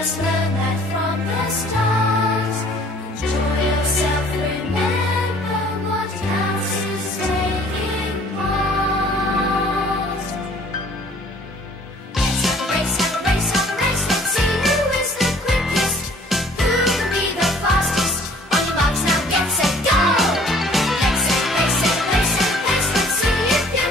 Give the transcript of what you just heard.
must learn that from the start.